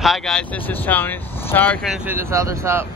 Hi guys, this is Tony. Sorry I couldn't see this other stuff.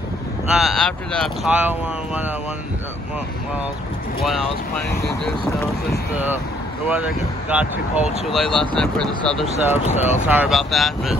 Uh, after the Kyle one, when I, when, well, when I was planning to do so, since the, the weather got too cold too late last night for this other stuff, so sorry about that, but,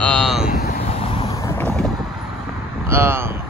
um, um,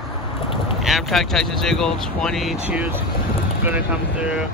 Amtrak Texas Eagle 22 is gonna come through.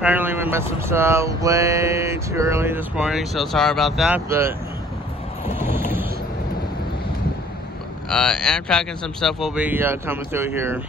Apparently we messed up stuff way too early this morning, so sorry about that, but uh, Amtrak and some stuff will be uh, coming through here.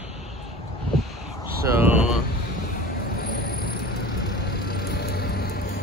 So,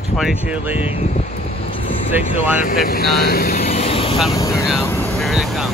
22 leading 61 and 59 coming through now. Here they come.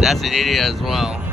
That's an idiot as well.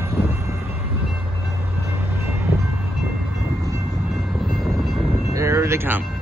They come.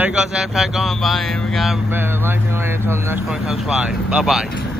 There goes that pack going by, and we got uh, lighting away until the next one comes by. Bye bye.